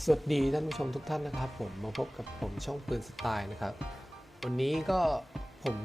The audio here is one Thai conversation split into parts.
สวัสดีท่านผู้ชมทุกท่านนะครับ ผมมาพบกับผมช่องปืนสไตล์นะครับ วันนี้ก็ผม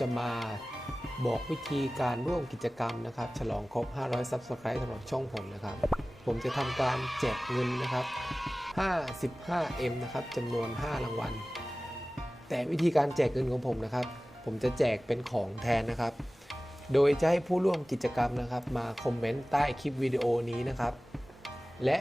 จะมาบอกวิธีการร่วมกิจกรรมนะครับ ฉลองครบ 500 Subscribe สำหรับช่องผมนะครับ ผมจะทำการแจกเงินนะครับ 55M นะครับจำนวน 5 รางวัล แต่วิธีการแจกเงินของผมนะครับ ผมจะแจกเป็นของแทนนะครับ โดยจะให้ผู้ร่วมกิจกรรมนะครับ มาคอมเมนต์ใต้คลิปวิดีโอนี้นะครับ และ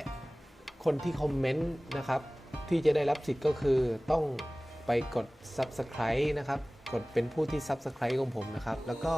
คนที่คอมเมนต์นะครับ ที่จะได้รับสิทธิ์ก็คือต้องไปกด Subscribe นะครับ กดเป็นผู้ที่ Subscribe ของผมนะครับ แล้วก็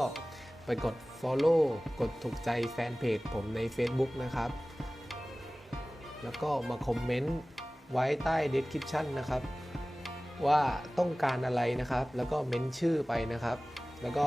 ไปกด Follow กดถูกใจแฟนเพจผมใน Facebook นะครับ แล้วก็มาคอมเมนต์ไว้ใต้ Description นะครับ ว่าต้องการอะไรนะครับ แล้วก็เม้นชื่อไปนะครับ แล้วก็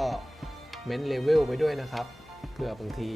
เม้นเลเวลไปด้วยนะครับ เพื่อบางที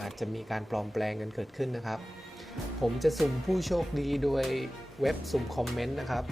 อาจจะมีการปลอมแปลงกันเกิดขึ้นนะครับ ผมจะสุ่มผู้โชคดีโดยเว็บสุ่มคอมเมนต์นะครับ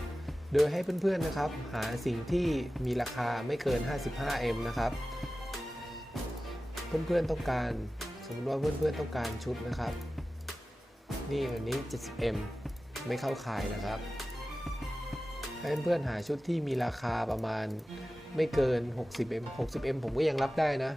โดยให้เพื่อนๆนะครับ หาสิ่งที่มีราคาไม่เกิน 55M นะครับ เพื่อนๆต้องการ สมมติว่าเพื่อนๆต้องการชุดนะครับ นี่อันนี้ 70M ไม่เข้าขายนะครับ ให้เพื่อนๆหาชุดที่มีราคาประมาณไม่เกิน 60M 60M ผมก็ยังรับได้นะ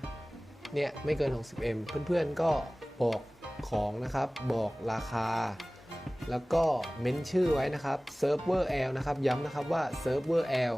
เนี่ยไม่เกิน 60M เพื่อนๆก็ บอกของนะครับ บอกราคา แล้วก็เม้นชื่อไว้นะครับเซิร์ฟเวอร์ L นะครับ ย้ำนะครับว่าเซิร์ฟเวอร์ L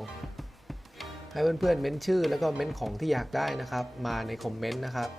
ให้เพื่อนๆเม้นชื่อแล้วก็เม้นของที่อยากได้นะครับ มาในคอมเมนต์นะครับ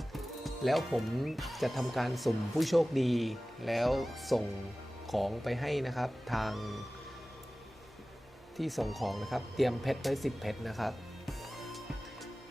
แล้วผมจะทำการสุ่มผู้โชคดี แล้วส่งของไปให้นะครับทางที่ส่งของนะครับ เตรียมเพชรไว้10เพชรนะครับ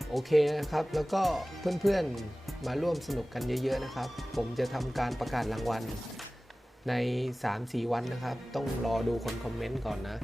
โอเคนะครับ แล้วก็เพื่อนๆ มาร่วมสนุกกันเยอะๆนะครับ ผมจะทำการประกาศรางวัลใน 3-4 วันนะครับ ต้องรอดูคนคอมเมนต์ก่อนนะ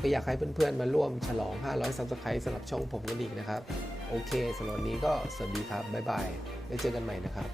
ก็อยากให้เพื่อนๆมาร่วมฉลอง 500 Subscribe สำหรับช่องผมกันอีกนะครับ โอเคสำหรับวันนี้ก็สวัสดีครับ บ๊ายบาย แล้วเจอกันใหม่นะครับ